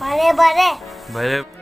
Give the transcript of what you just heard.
बड़े बड़े बड़े